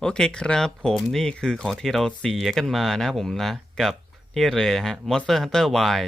โอเคครับผมนี่คือของที่เราเสียกันมานะผมนะ กับนี่เลยฮะ Monster Hunter Y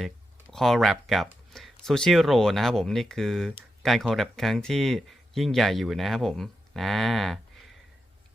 c o l l a b กับ Sushi Roll นะครับผมนี่คือการ c o l l a b ครั้งที่ยิ่งใหญ่อยู่นะครับผมอ่า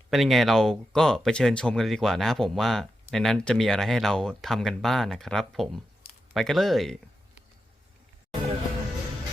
เป็นยังไงเราก็ไปเชิญชมกันดีกว่านะครับผมว่าในนั้นจะมีอะไรให้เราทำกันบ้างนะครับผมไปกันเลย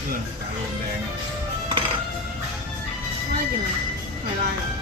เงื่อนกาโลนแดงไม่กินไม่ได้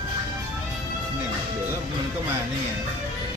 เนี่ยเดี๋ยวมันก็มานี่ไง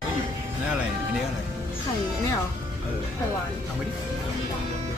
ก็หยิบนี่อะไร อันนี้อะไร ไข่เนี่ยเหรอ เออไข่หวาน เอาไปดิลองลองลองดู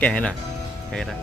แกะให้หน่อยแกะให้หน่อย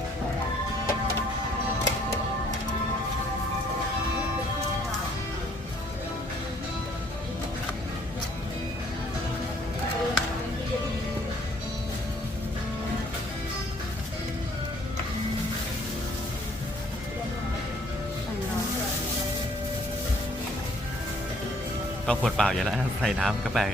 ก็ขวดเปล่าอยู่แล้วใส่น้ำก็แปลก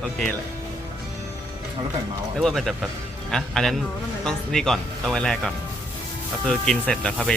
โอเคแหละเอาแล้วไก่เมาส์นึกอะว่ามันจะแบบอะอันนั้นต้องนี่ก่อนต้องไปแรกก่อน ก็คือกินเสร็จแล้วค่อยไป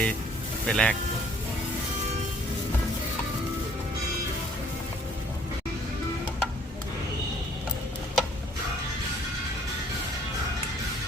ไปแรก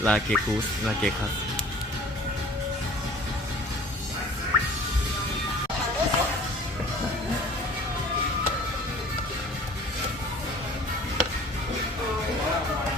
ลาเกคูสลาเกคัส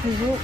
หนึ่งลูก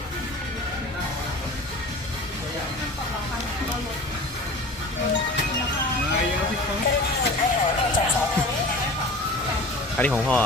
อันนี้ของพ่อ